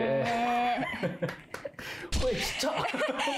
え これちっちゃ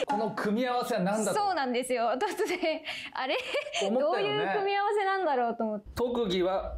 この組み合わせは何だと。そうなんですよ。突然あれ、どういう組み合わせなんだろうと思って。特技は。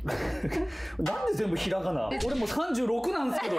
なんで全部ひらがな？俺もう36なんですけど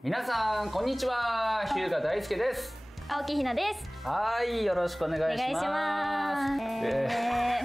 皆さんこんにちは。日向大輔です。青木ひなです。はいよろしくお願いします。お願いします、え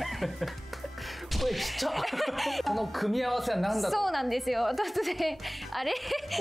これちっちゃこの組み合わせは何ーだと？そうなんですよ。突然あれ、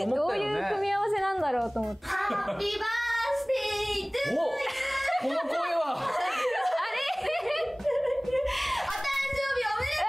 どういう組み合わせなんだろうと思って。ハッピーバースデートゥーおこの声は。お誕生日おめでと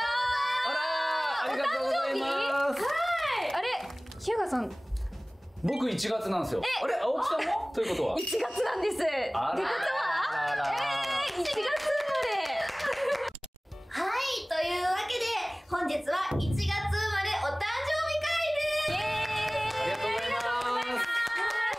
あらありがとうございます。あれ？日向さん1僕1月なんですよ。あれ？青木さんも？ということは？月なんです。ってことはえー、1月生まれ。うはいというわけで本日は1月生まれお誕生日会です。ありがとうございま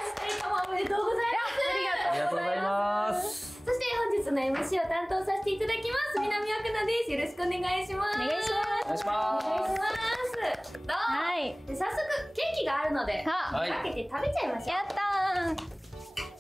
す。おめでとうございます。ありがとうございます。そして本日の MC を担当させていただきます。南奥菜です。よろしくお願いします。お願いしまお願いします。どうはいで早速ケがあるのでははい。かけて食べちゃいましょう。やった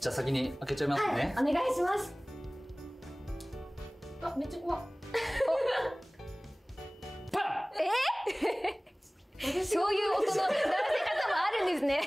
じゃあ先に開けちゃいますはい、ねお願いします。あめっちゃ怖い。パそういう音の鳴らせ方もあるんですね。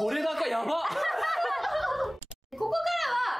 ン取れ高やば。ここか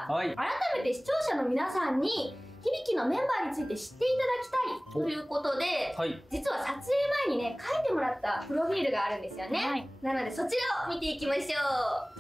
らははい。改めて視聴者の皆さんに響きのメンバーについて知っていただきたいということではい。実は撮影前にね書いてもらったプロフィールがあるんですよね、はい。なのでそちらを見ていきまし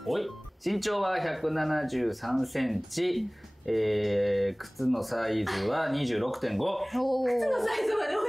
ょおい。身長は173センチ、えー、靴のサイズは26.5おおうサイズまで教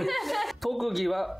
えて特技は？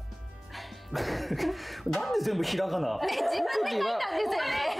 なんで全部ひらがな？自分で書いたんですよね。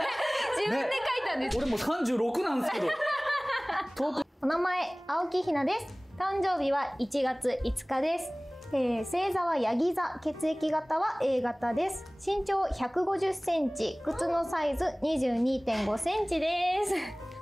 自分で書いたんです、俺もう36なんですけど。特お名前青木ひなです。誕生日は1月5日です、えー、星座はヤギ座血液型は A 型です。身長150センチ靴のサイズ22.5センチです。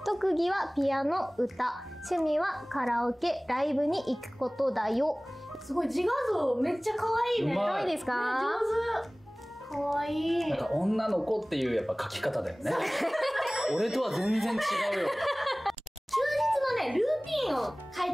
特技はピアノ歌。趣味はカラオケ。ライブに行くことだよ。すごい自画像めっちゃ可愛いね。可愛いですか？ね上手。可愛い。なんか女の子っていうやっぱ書き方だよね。俺とは全然違うよ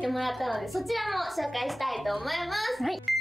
てもらったのでそちらも紹介したいと思います。はい。